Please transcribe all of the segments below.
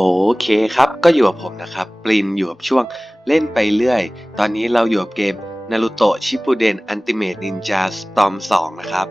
โอเคครับ ก็อยู่กับผมนะครับ ปรินอยู่กับช่วงเล่นไปเรื่อย ตอนนี้เราอยู่กับเกม Naruto Shippuden Ultimate Ninja Storm 2 นะครับ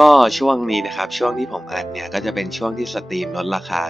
ก็ช่วงนี้นะครับ ช่วงที่ผมอัดเนี่ย ก็จะเป็นช่วงที่สตรีมลดราคา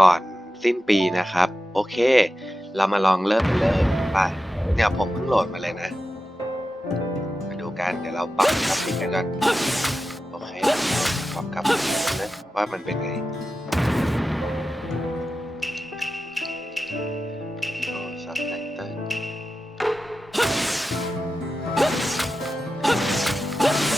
ก่อนสิ้นปีนะครับ โอเค เรามาลองเริ่มกันเลยไปเนี่ยผมเพิ่งโหลดมาเลยนะ มาดูกัน เดี๋ยวเราปรับกราฟิกกันก่อน โอเคปรับกราฟิกกันนะว่ามันเป็นไง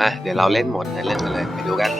มาเดี๋ยวเราเล่นหมดในเรื่องกันเลยไปดูกัน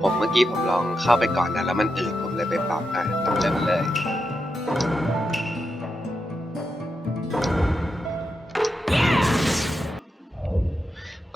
ผมเมื่อกี้ผมลองเข้าไปก่อนนะแล้วมันอืดผมเลยไปปรับอะเราเริ่มกันเลย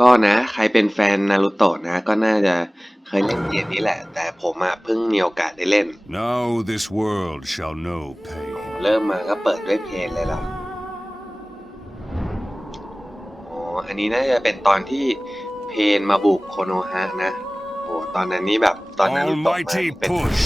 ก็นะใครเป็นแฟนนารูโตะนะก็น่าจะเคยเล่นเกมนี้แหละ แต่ผมอะเพิ่งมีโอกาสได้เล่น Now this world shall know pain. เริ่มมาก็เปิดด้วยเพลงเลยเห ออ๋ออันนี้น่าจะเป็นตอนที่เพนมาบุกโคโนฮะนะโอ้ตอนนั้นนี่แบบตอนนั้นตกมา Almighty เป็น push.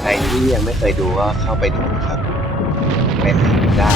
ใครที่ยังไม่เคยดูก็เข้าไปดูนะครับเป็นได้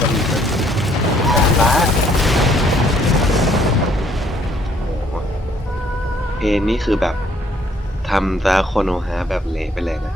ก็มีคนร้านโอ้โหเพนนี่คือแบบทำซะโคโนฮะแบบเละไปเลยนะ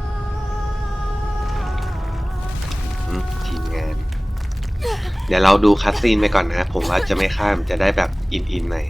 อืมทีมงาน เดี๋ยวเราดูคัดซีนไปก่อนนะผมว่าจะไม่ข้ามจะได้แบบอินอินๆหน่อย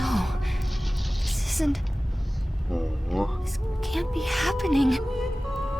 No. This isn't. โอ้โห This can't be happening.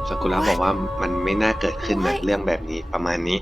สากุระบอกว่ามันไม่น่าเกิดขึ้นนะเรื่องแบบนี้ประมาณนี้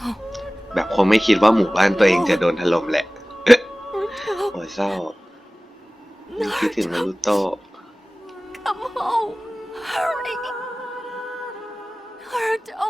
No. แบบคงไม่คิดว่าหมู่บ้านตัวเองจะโดนถล่มแหละ No. โอ้ยเศร้ายังคิดถึงนารุโตะ Come home. Hurry. Naruto.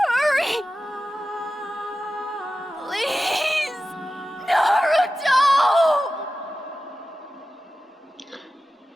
Hurry. Please. Naruto.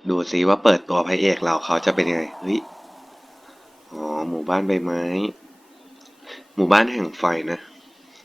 ดูซิว่าเปิดตัวพระเอกเราเขาจะเป็นยังไง เฮ้ย อ๋อ หมู่บ้านใบไม้ หมู่บ้านแห่งไฟนะ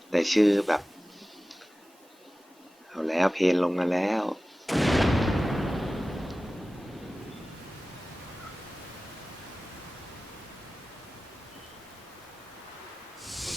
แต่ชื่อแบบ เอาแล้วเพลนลงมาแล้ว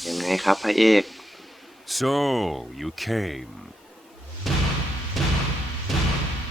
ยังไง ครับพระเอก So you came.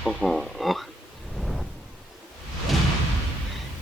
โอ้โห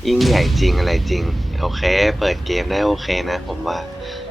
ยิ่งใหญ่จริงอะไรจริง โอเค เปิดเกมได้โอเคนะผมว่า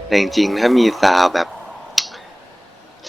แต่จริงๆ ถ้ามีซาวด์แบบ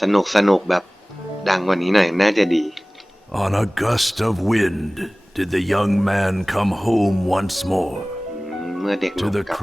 สนุกสนุกแบบดังกว่านี้หน่อยน่าจะดี On a gust of wind did the young man come home once more. อืมเมื่อเด็กห To นุ่ม the กลับ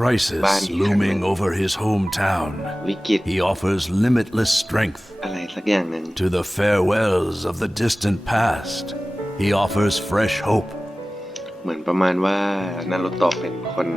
บ้าน crisis อีกครั้งหนึ่ง looming over his hometown, วิกฤต he offers limitless strength. อะไรสักอย่างหนึ่ง To the farewells of the distant past, he offers fresh hope. เหมือนประมาณว่านารุโตะเป็นคน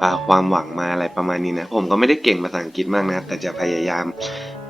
พาความหวังมาอะไรประมาณนี้นะ ผมก็ไม่ได้เก่งภาษาอังกฤษมากนะแต่จะพยายาม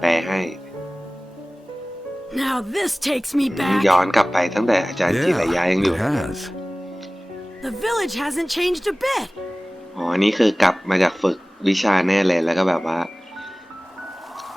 แปลให้ Now this takes me อืม back. ย้อนกลับไปตั้งแต่อาจารย์จิรยายังอยู่ it has. The village hasn't changed a bit. อ๋อ นี่คือกลับมาจากฝึกวิชาแน่เลยแล้วก็แบบว่า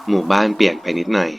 หมู่บ้านเปลี่ยนไปนิดหน่อย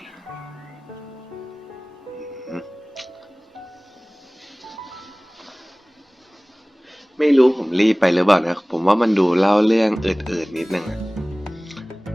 ไม่รู้ผมรีบไปหรือเปล่านะ ผมว่ามันดูเล่าเรื่องอื่นๆนิดนึงอะ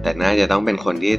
แต่น่าจะต้องเป็นคนที่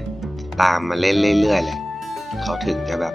ตามมาเล่นเรื่อยๆแหละ เขาถึงจะแบบ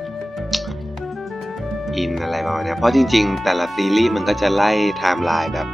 อินอะไรประมาณเนี้ยเพราะจริงๆ แต่ละซีรีส์มันก็จะไล่ไทม์ไลน์แบบ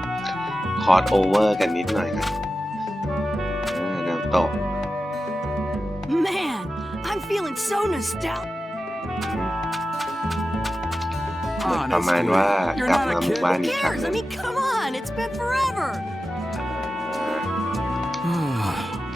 คอร์ดโอเวอร์กันนิดหน่อยนะอ่าน้ำตก Man, I'm feeling so nostalgic. เหมือนประมาณว่ากลับมาหมู่บ้าน Who อีกครั้ง cares? ห I นึ่ง mean, come on, it's been forever.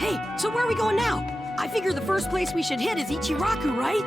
Hey, so where are we going now? I figure the first place we should hit is Ichiraku, right?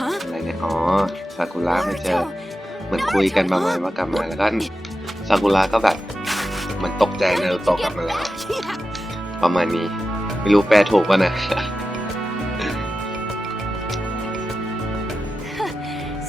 Huh? อะไรเนี่ยอ๋อซากุระมาเจอเหมือนคุยกันประมาณว่ากลับมาแล้วก็ ซากุระก็แบบเหมันตกใจนารูโตะกลับมาแล้ว Yeah. ประมาณนี้ ไม่รู้แปลถูกป่ะนะ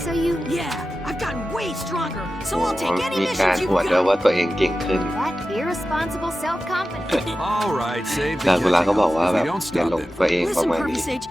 So you. Yeah, I've gotten way stronger, so อ๋อ I'll take any มีการ missions อวด you've ด้วย got. ว่าตัวเองเก่งขึ้น That irresponsible self-confidence. All right, save the ซากุระ catching ก็บอก up. ว่า If แบ we บ don't อย่า stop หลง them. ตัวเองประ Listen, มาณนี้ Purple Sage.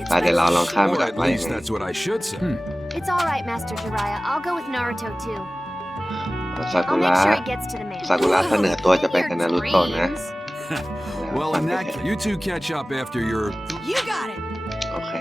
It's อะ that เดี๋ยวเราลองข้ามไป Or ก่อน at ว่ายัง least ไง that's what I should say. It's all right, Master Jiraiya. I'll go with Naruto too. ซากุ I'll ระ make sure he gets to the man. ซากุระเสนอตัวจะไปกับนารูโตะนะ Dreams. Well, ฟัง in ไป that เถ case, อะ you two catch up after your. You got it. โอเค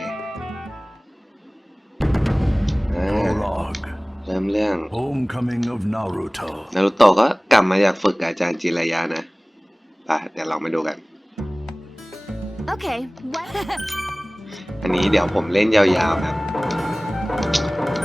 อ่า Prologue. เริ่มเรื่อง Homecoming of Naruto. นารูโตะก็กลับมาจากฝึกกับอาจารย์จิรายะนะไปเดี๋ยวเรามาดูกัน Okay, what? อันนี้เดี๋ยวผมเล่นยาวๆแบบ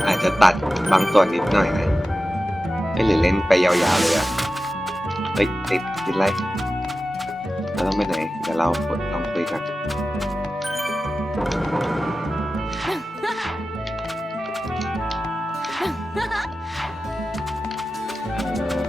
อาจจะตัดบางส่วนนิดหน่อยนะ เอ้หรือเล่นไปยาวๆเลยอะเฮ้ยติดติดไรเราต้องไปไหนเดี๋ยวเราลองคุยกัน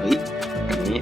เฮ้ยอันนี้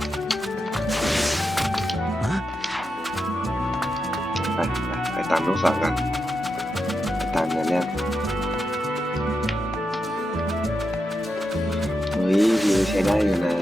ไปไปตามลูกศรกัน ตามเนื้อเรื่อง ฮ้ยวิวใช้ได้อยู่นะ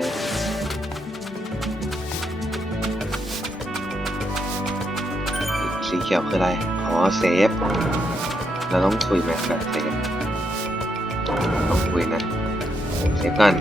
สีเขียวคืออะไร อ๋อเซฟ เราต้องคุยไหมแบบเซฟ ต้องคุยนะ เซฟก่อน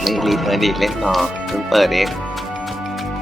ไม่รีเทิร์นดิเล่นต่อเพิ่งเปิดเอง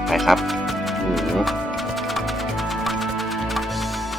ไปครับโอ้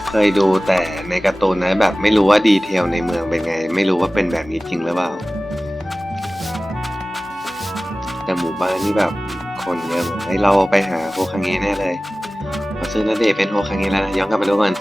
เคยดูแต่ในการ์ตูนนะแบบไม่รู้ว่าดีเทลในเมืองเป็นไง ไม่รู้ว่าเป็นแบบนี้จริงหรือเปล่า แต่หมู่บ้านนี่แบบคนเยอะเหมือนให้เราไปหาโฮคังเงะแน่เลยเราซื้อนาเดชน์เป็นโฮคังเงะแล้วนะย้อนกลับมาดูก่อน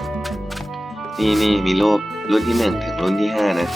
นี่นี่มีรูปรุ่นที่หนึ่งถึงรุ่นที่ห้านะ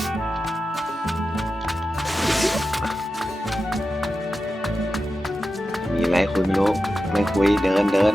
มีอะไรคุยไม่รู้ไม่คุยเดินเดิน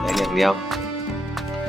เดินอย่างเดียว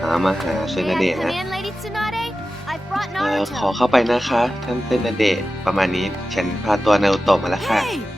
หามาหาเซนาเดะ May I come นะ in, Lady Tsunade? I've brought เออขอ Naruto. เข้าไปนะคะ ท่านเซนาเดะประมาณนี้ฉันพาตัวนารูโตะมาแล้วค่ะ Hey, Grandma Tsunade.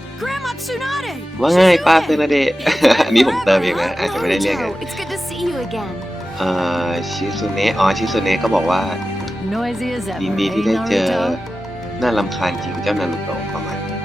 ว่าไงป้าเซนาเดะ อันนี้ผมเติมเองนะอาจจะไม่ได้เรียกไง Naruto, it's good to see you again. เอ่อชิซุเนะอ๋อชิซุเนะก็บอกว่า Noisy as ever. ยินดีที่ได้เจอน่ารำคาญจริงเจ้านารูโตะประมาณนี้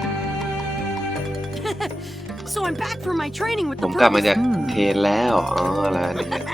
So I'm back for my training with ผ the มกลับมา purple. จากเทรนแล้ว อ๋ออะไรนี่เนี่ย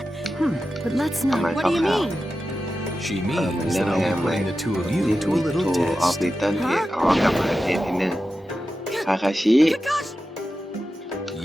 But let's ประมาณ not. What do you คร่าว mean? She ๆเออมัน means เรื่อ that ง I'll งาน be ใหม่ putting the two of นี่ you to a little ทูออฟ test. ลิตเติ้ลเทสอ๋อกลับมาเทสนิดนึง คาคาชิ Kakashi.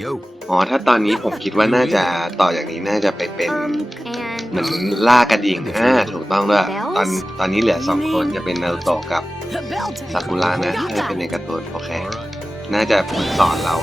Yo. อ๋อถ้าตอนนี้ผมคิดว่าน่าจะต่ออย่างนี้น่าจะไปเป็น Um, เหมือน and ล่ากระดิ่งอ่าถูกต้องด้วยตอนตอนนี้เหลือสองคนจะเป็นนารูโตะกับ The bell tower. ซากุระนะ Got ถ้าเป็นใน that. การ์ตูนโอเค All right. น่าจะสอนเรา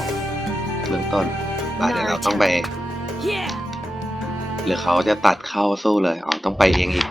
เบื้องต้นอะเดี๋ยวเราต้องไป Yeah. หรือเขาจะตัดเข้าสู้เลยอ๋อต้องไปเองอีก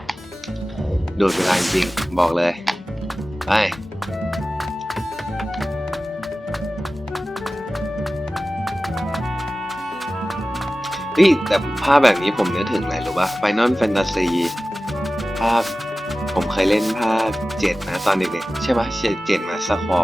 ดูดเวลาจริงๆบอกเลยไป นี่แต่ภาพแบบนี้ผมนึกถึงอะไรรู้ป่ะ Final Fantasy ภาคผมเคยเล่นภาคเจ็ดนะตอนเด็กๆใช่ปะเจ็ดเจ็ดมาสคอ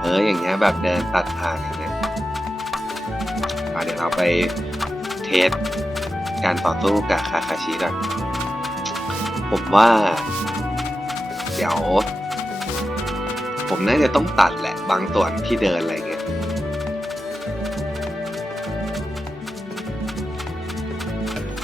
เอออย่างเงี้ยแบบเดินตัดทางอย่างเงี้ยอะเดี๋ยวเราไปเทสการต่อสู้กับคาคาชิกันผมว่า เดี๋ยว ผมน่าจะต้องตัดแหละบางส่วนที่เดินอะไรเงี้ย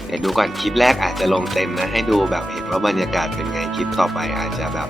เดี๋ยวดูก่อนคลิปแรกอาจจะลงเต็มนะ ให้ดูแบบเห็นว่าบรรยากาศเป็นไงคลิปต่อไปอาจจะแบบ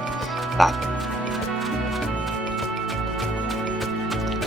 ตัด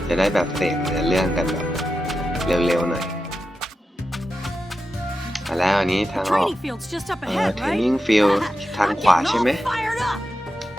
จะได้แบบเสพเนื้อเรื่องกันแบบเร็วๆหน่อยมาแล้วอันนี้ทางออก Training field's just up เอ่อ ahead, เทรน right? นิ่งฟิลทางขวาใช่ไหม I'm getting all fired up.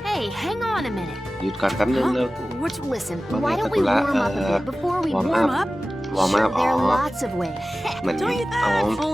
hey, hang on a minute. หยุดก่อนแป๊บนึง Huh? เร็ว What's Listen, Okay, why don't we Sakura, warm up a uh, bit before we warm warm warm up? วอร์มอัพ Sure, อ๋อ there are lots of ways. เหมือน Don't you? อ๋อ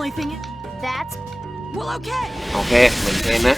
Uh, only thing. It, That's well, okay. โอเค เหมือนเทรนนะ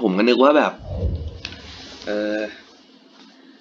ผมก็นึกว่าแบบ เออ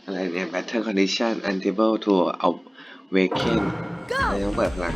อะไรเนี่ย battle condition unable to awaken อะไรต้องเปิดพลัง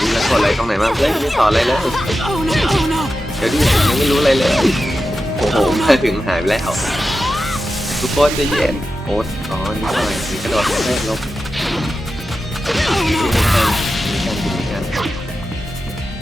นี่แล้วกดอะไรตรงไหนบ้างเฮ้ยไม่สอนอะไรเลย Oh no! Oh no! เดี๋ยวดิผมยังไม่รู้อะไรเลย โอ้โห มาถึงหายไปแล้ว ทุกคนใจะเย็น โอ๊ตอ๋อนี่อะไรนี่กระโดดได้ลบนี่เป็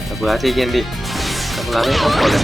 ซากุระใจเย็นดิซากุระไม่เข้าก่อนเลย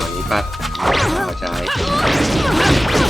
วันนี้ปัดพอใจ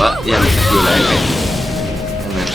ว่ายังอยู่ไหนเลยทั้งนั้น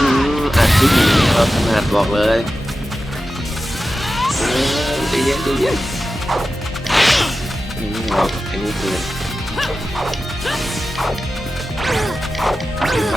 อืมอัดที่ดีเราถนัดบอกเลยเออใจเย็นใจเย็นนี่เราไอันนี้คือไป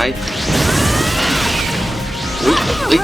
อุ้ยอุ้ย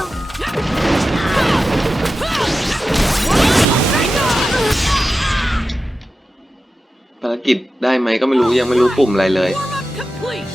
ารกิจได้ไหมก็ไม่รู้ยังไม่รู้ปุ่มอะไรเลย Warm complete!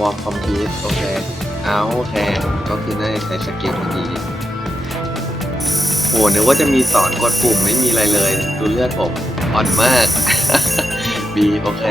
วอลคอมพิวโอเคเอาโอเคก็คือน่าจะใช้สกิลเมื่อกี้โหนึกว่าจะมีสอนกดปุ่มไม่มีอะไรเลย ดูเลือดผมอ่อนมาก บีโอเค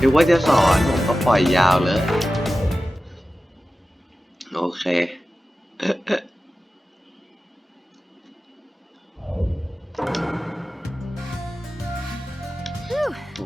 นึกว่าจะสอนผมก็ปล่อยยาวเลย โอเค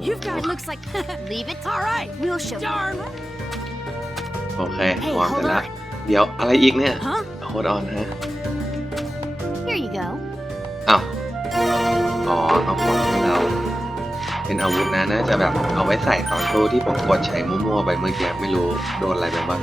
You've got. It looks like. Leave it. All right. We'll show you. Darn. โอเค Hey, วางเสร็จ hold แล้ว on. เดี๋ยวอะไรอีกเนี่ย Huh? โคดออนฮะ Here you go. อ้าว อ๋อ เอาของให้เรา เป็นอาวุธนะ น่าจะแบบเอาไว้ใส่ตอนตู้ที่ผมกดใช้มั่วๆไปเมื่อกี้ไม่รู้โดนอะไรไปบ้าง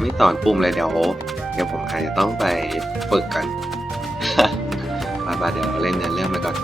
ไม่ตอนปุ่มเลยเดี๋ยว เดี๋ยวผมอาจจะต้องไปฝึกกันไปๆเดี๋ยวเราเล่นเนื้อเรื่องไปก่อน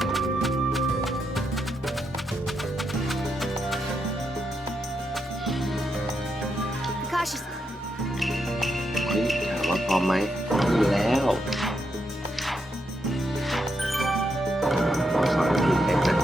Precautious. เฮ้ยถามว่าพร้อมไหมพร้อมอยู่แล้วขอสอนทีเล็กนะ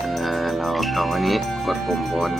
เอ่อเราเอาอันนี้กดปุ่มบน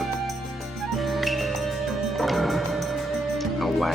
เอาไว้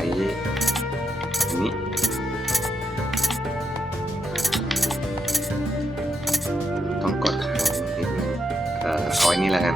นี่แล้วกัน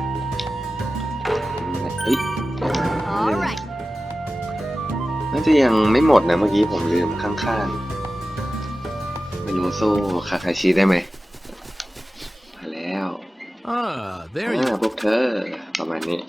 เฮ้ยเดี๋ยวนะ All right. น่าจะยังไม่หมดนะเมื่อกี้ผมลืมข้างๆ ไม่รู้สู้คาคาชิได้ไหมมาแล้ว Ah, there อ่า you พวกเธอประมาณนี้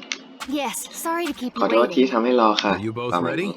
Yes. Sorry to keep ขอ you โทษที่ waiting. ทำให้รอค่ะ Are you both ประมาณ ready?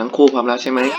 นี้ทั้งคู่พร้อมแล้วใช่ไหม Yes,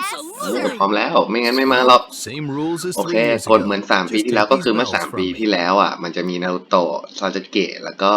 เออ sir. พร้อมแล้ว ไม่งั้นไม่มาหรอก Same rules as โอเค three years กด ago. เหมือนสามปี Just ที่แล้ว take ก็ these คือเมื่อ bells สาม from ปี me. ที่แล้วอะ มันจะมีนารูโตะซาสึเกะแล้วก็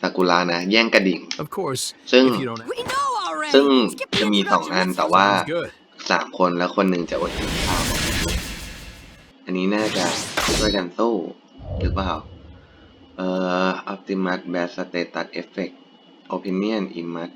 ซากุระนะ แย่งกระดิ่ง Of course, ซึ่ง if you don't We know already. ซึ่ง Skip the จะมีสองอัน introduction. แต่ว่า sounds good. สามคนแล้วคนหนึ่งจะอดกินข้าวอันนี้น่าจะช่วยกันสู้หรือเปล่า เอ่อ Optimus Bad Status Effect Opinion in m u d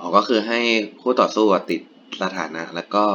อ๋อก็คือให้คู่ต่อสู้อะติดสถานะ แล้วก็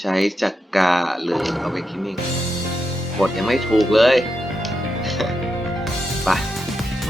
ใช้จักกาหรือ Awakening กดยังไม่ถูกเลย ไป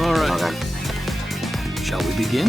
All รอ right, กัน shall we begin?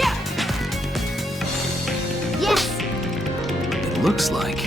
Yeah. Yes. It looks like.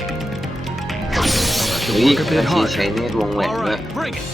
I'll have to เฮ้ย work a นา bit ที harder. ใช้เนตรวงแหวน All ด้วย right, bring it.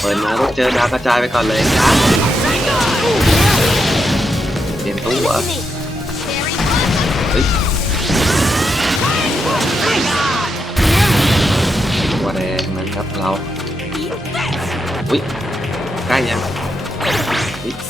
เปิดมาต้องเจอดาวกระจายไปก่อนเลยครับเตรียมตัว Leave it to me. Very fun. เฮ้ยตัวแดงนั้นครับเรา Eat this. อุ้ยใกล้ยัง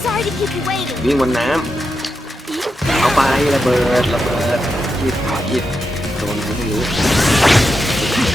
Sorry to keep you waiting. วิ่งบนน้ำเอาไประเบิดระเบิดยิดยิดโดนไม่รู้ น้ำ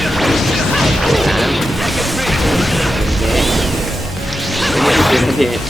แดงไม่ใช่เป็นเดช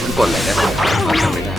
มันกดอะไรได้บ้างเราทำไม่ได้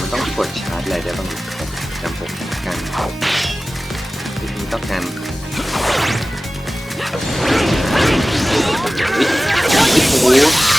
มันต้องกดชาร์จอะไรได้บ้างจำผมกันทีนี้ต้องการโอ้โห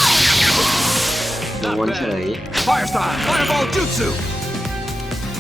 โดนเฉย Fire style, fireball jutsu.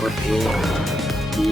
กดเอดี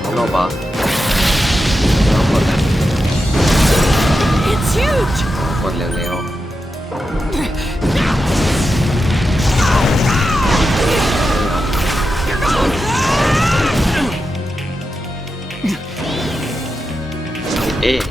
เอาหลบเหรอเรากดนะ It's huge. กดเร็วๆเอะ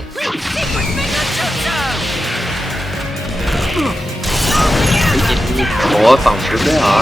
สองชุดด้วยเหรอ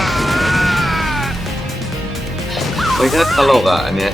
เฮ้ยก็ตลกอะ อันเนี้ย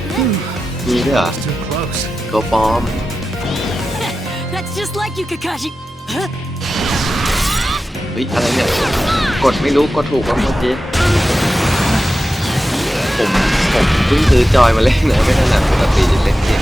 มีด้วยเหรอ Too close. ตัวปลอม That's just like you, Kakashi. Huh? เฮ้ยอะไรเนี่ยกดไม่รู้กดถูกว่าเมื่อกี้ผมผมเพิ่งซื้อจอยมาเล่นนะไม่ถนัดปกติจะเล่นเกม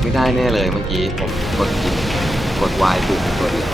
ไม่ได้แน่เลยเมื่อกี้ผมกดผิดกด Y ถูกตัวเดียว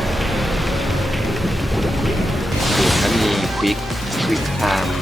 ถูกถ้ามีควิกควิกไทม์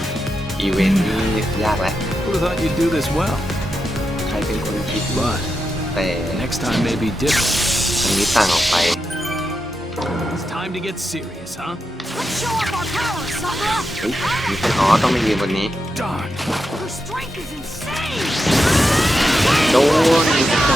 อีเวนต์นี่ยากแล้ว Who thought you'd do this well? ใครเป็นคนคิด But แต่ next time may be different. อันนี้ต่างออกไป It's time to get serious, huh? Let's show off our power, Sakura. เฮ้ยมีคนอ๋อต้องไปยืนบนนี้ Darn. Her strength is insane. โดนอีกค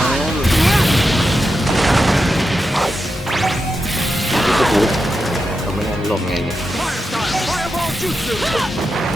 เราไม่ทันหลบไงเนี่ย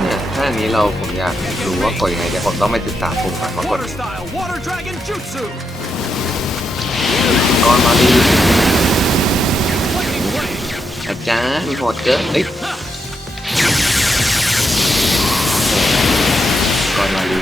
เนี่ยถ้าอันนี้เราผมอยากรู้ว่ากดยังไงเดี๋ยวผมต้องไปศึกษาปุ่มก่อนว่ากดก่อนมาดีอาจารย์โหดเกินเอ้ยก่อนมาดี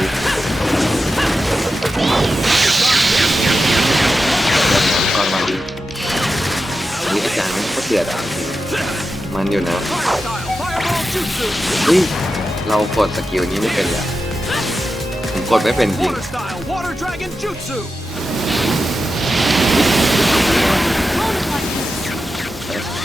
ก่อนมาดีอันนี้อาจารย์มันก็เดือดอะ มันอยู่นะ Fire style. Fireball jutsu. เฮ้ยเรากดสกิลนี้ไม่เป็นเลยอะผมกดไม่เป็นจริง Water style. Water dragon jutsu.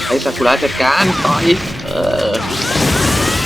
ไอ้ซากุระจัดการต่อยเออ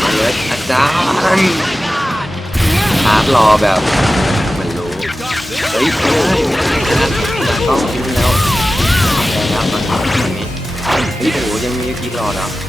มาเลยอาจารย์ชาร์จรอแบบไม่รู้เฮ้ยไม่ได้ไม่ได้อาจารย์อาจารย์ต้องกินแล้วแต่แล้วมาทำแบบนี้เฮ้ยโอ้โหยังมีกี่รอแล้ว Water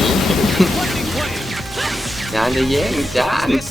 จานจะแย่งจาน This.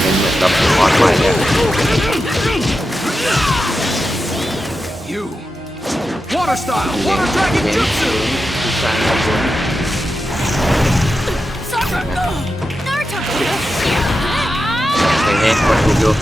เป็นเหมือนกับคอร์สไว้เลย You. Water style. Water dragon jutsu. จานกับคุณ Sakura. Naruto. เฮ้ยกดถูกอยู่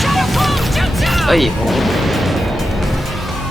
Shadow Clone Jutsu. เอ้ยโอ้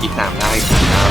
อีกสามดาวอีกสามดาว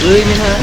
เอ้ยไม่ทัน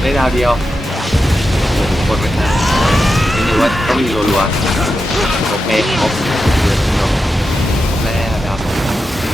ได้ดาวเดียวผมกดไม่ทันไม่รู้ว่าต้องมีรัวๆโอเคครบเดือนเดียวแล้วดาวสอง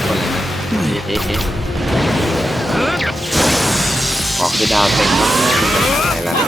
คนอะไรนะเอ๊ะเอ๊ะเอ๊ะออกคือดาวเต็มมากเลยไหนแล้วนะ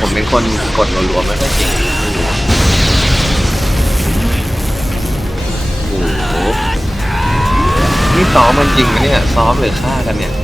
ผมเป็นคนกดรัวๆไม่ค่อยเก่ง นี่ซ้อมมันจริงไหมเนี่ย ซ้อมหรือฆ่ากันเนี่ย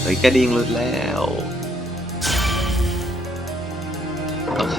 เฮ้ยกระดิ่งหลุดแล้ว โอเค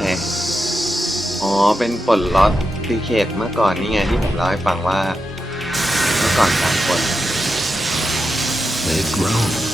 อ๋อ เป็นปลดล็อตซีเคทเมื่อก่อนนี่ไงที่ผมเล่าให้ฟังว่า เมื่อก่อนสามคน They've grown.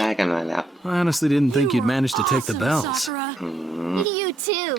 ได้กันมาแล้ว I honestly didn't think you'd manage to take the Awesome, bells. Sakura. อืม You too.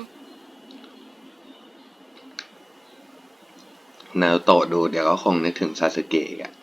นารูโตะดูเดี๋ยวก็คงนึกถึงซาสึเกะอีกอะ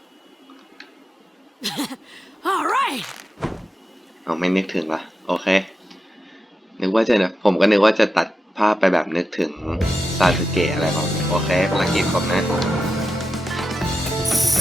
All right. เอาไม่นึกถึงละโอเค นึกว่าจะผมก็นึกว่าจะตัดภาพไปแบบนึกถึงซาสึเกะอะไรของโอเคภารกิจผมนะ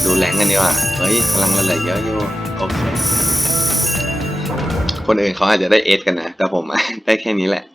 ดูแรงกันดีกว่า เฮ้ยพลังเราเหลือเยอะอยู่โอเคคนอื่นเขาอาจจะได้เอสกันนะ แต่ผมได้แค่นี้แหละ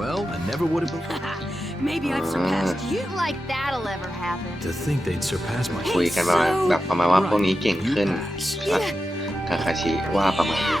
Well, I never would have believed Maybe I've surpassed you. Like that'll ever happen. to think they'd surpass my คุยกันมาแบบประมาณว่าพวกนี้เก่ง You ขึ้น pass. คาคาชิว่าประมาณนี้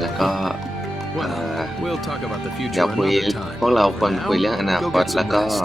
แล้วก็ Well, Uh, we'll talk about the เดี๋ยว future คุย another time. พวกเราควร For now, คุยเรื่องอนา go คต get some แล้วก็ rest.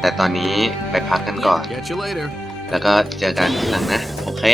แต่ตอนนี้ไปพักกันก่อน Catch you later. แล้วก็เจอกันทีหลังนะ โอเค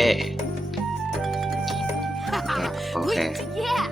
โอเค Yeah.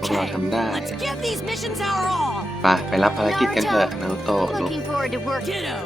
พวกเรา Okay, ทำได้ let's give these missions our all. ไปไปรับภารกิจกันเถอะนารูโตะ I'm ลูก looking forward to work. Ditto.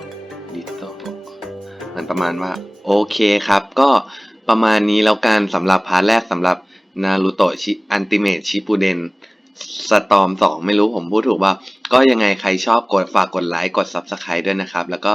ลิโตเหมือนประมาณว่า โอเคครับ ก็ประมาณนี้แล้วกันสำหรับพาร์ทแรกสำหรับนารูโตะชิอันติเม e ชิปูเดน สตอมสองไม่รู้ผมพูดถูกป่าก็ยังไงใครชอบกดฝากกดไลค์กด Subscribe ด้วยนะครับ แล้วก็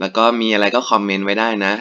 แล้วก็มีอะไรก็คอมเมนต์ไว้ได้นะ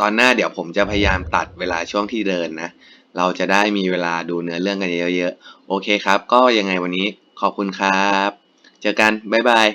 ตอนหน้าเดี๋ยวผมจะพยายามตัดเวลาช่วงที่เดินนะ เราจะได้มีเวลาดูเนื้อเรื่องกันเยอะๆ โอเคครับ ก็ยังไงวันนี้ขอบคุณครับ เจอกัน บ๊ายบาย